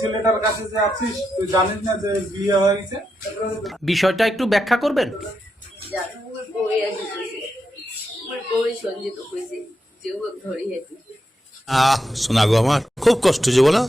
ছেলেটার কাছে যে আছিস তুই জানিস না যে বিয়ে হয়ে গেছে বিষয়টা একটু ব্যাখ্যা করবেন? শোনা গো আমার খুব কষ্ট যে বলো।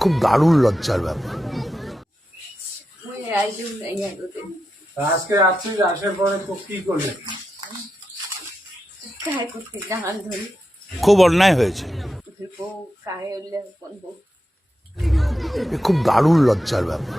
খুব দারুণ লজ্জার ব্যাপার। আজকে আসছিস আসার পরে তো কি করলি? করতে ধরি। খুব অন্যায় হয়েছে। বউ কায় হইলে কোন বউ খুব দারুণ লজ্জার ব্যাপার।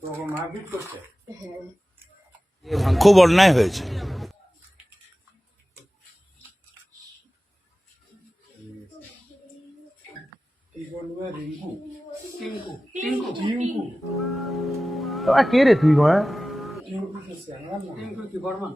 তো মারপিট করছে? হ্যাঁ। খুব অন্যায় হয়েছে। কি করবে রিঙ্কু? টিঙ্কু টিঙ্কু টিঙ্কু তোরা কে রে তুই মা টিঙ্কু কি স্যাঙ্গার না টিঙ্কু কি বর্মন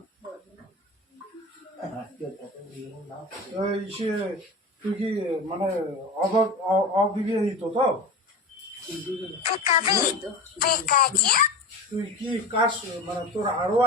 ইসে তুই কি মানে অব- অবিবাহিত তো? তুই কি কাজ মানে তোর আরও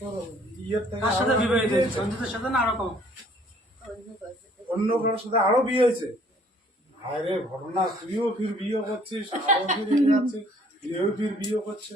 তোর ইয়ের থেকে আরও হয়েছে? অন্য কারোর সাথে আরও বিয়ে হয়েছে? আরে ঘটনা তুইও ফির বিয়ে করছিস এও ফির বিয়ে করছে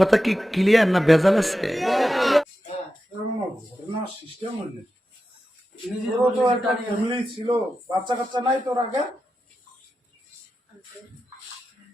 কথা কি ক্লিয়ার না ভেজাল আছে? ঘটনা সিস্টেম হলে তোরও তো একটা ফ্যামিলি ছিল বাচ্চা কাচ্চা নাই তোর আগে?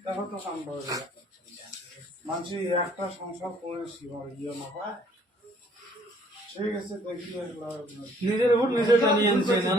দেখো তো কাণ্ড হয়ে একটা সংসার করে ইয়ে না পায় ঠিক আছে দেখি নিজের ভুল নিজে জানিয়ে আনছে না?